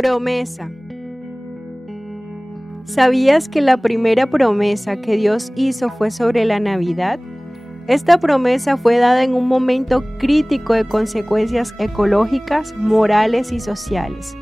Promesa. ¿Sabías que la primera promesa que Dios hizo fue sobre la Navidad? Esta promesa fue dada en un momento crítico de consecuencias ecológicas, morales y sociales.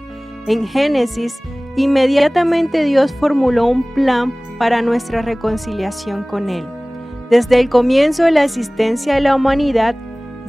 En Génesis, inmediatamente Dios formuló un plan para nuestra reconciliación con Él. Desde el comienzo de la existencia de la humanidad,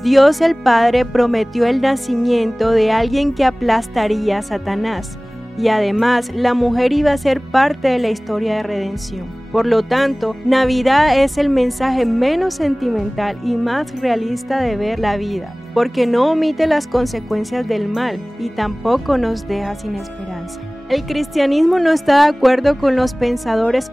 Dios el Padre prometió el nacimiento de alguien que aplastaría a Satanás y además la mujer iba a ser parte de la historia de redención. Por lo tanto, Navidad es el mensaje menos sentimental y más realista de ver la vida, porque no omite las consecuencias del mal y tampoco nos deja sin esperanza. El cristianismo no está de acuerdo con los pensadores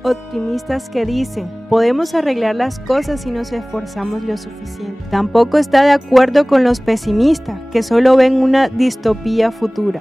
optimistas que dicen, podemos arreglar las cosas si nos esforzamos lo suficiente. Tampoco está de acuerdo con los pesimistas, que solo ven una distopía futura.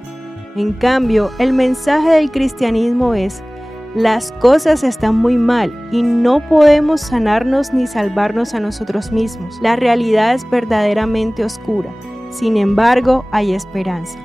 En cambio, el mensaje del cristianismo es, las cosas están muy mal y no podemos sanarnos ni salvarnos a nosotros mismos. La realidad es verdaderamente oscura. Sin embargo, hay esperanza.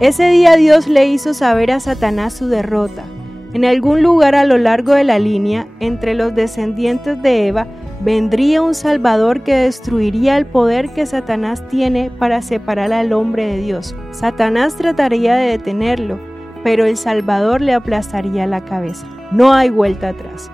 Ese día Dios le hizo saber a Satanás su derrota. En algún lugar a lo largo de la línea, entre los descendientes de Eva, vendría un Salvador que destruiría el poder que Satanás tiene para separar al hombre de Dios. Satanás trataría de detenerlo, pero el Salvador le aplastaría la cabeza. No hay vuelta atrás.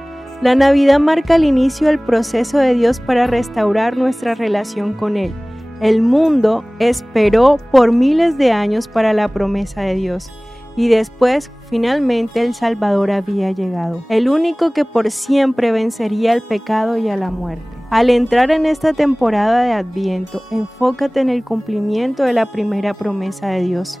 La Navidad marca el inicio del proceso de Dios para restaurar nuestra relación con Él. El mundo esperó por miles de años para la promesa de Dios y después finalmente el Salvador había llegado, el único que por siempre vencería al pecado y a la muerte. Al entrar en esta temporada de Adviento, enfócate en el cumplimiento de la primera promesa de Dios.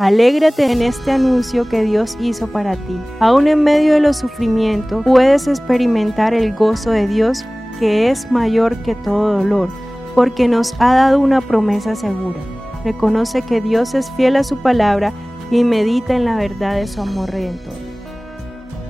Alégrate en este anuncio que Dios hizo para ti. Aún en medio de los sufrimientos, puedes experimentar el gozo de Dios que es mayor que todo dolor porque nos ha dado una promesa segura. Reconoce que Dios es fiel a su palabra y medita en la verdad de su amor redentor.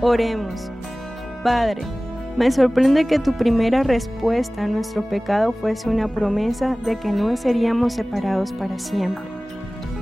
Oremos. Padre, me sorprende que tu primera respuesta a nuestro pecado fuese una promesa de que no seríamos separados para siempre.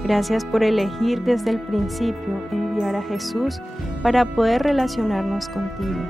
Gracias por elegir desde el principio enviar a Jesús para poder relacionarnos contigo.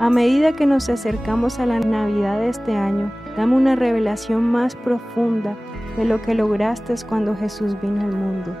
A medida que nos acercamos a la Navidad de este año, dame una revelación más profunda de lo que lograste cuando Jesús vino al mundo.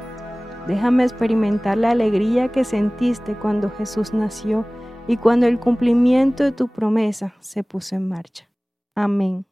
Déjame experimentar la alegría que sentiste cuando Jesús nació y cuando el cumplimiento de tu promesa se puso en marcha. Amén.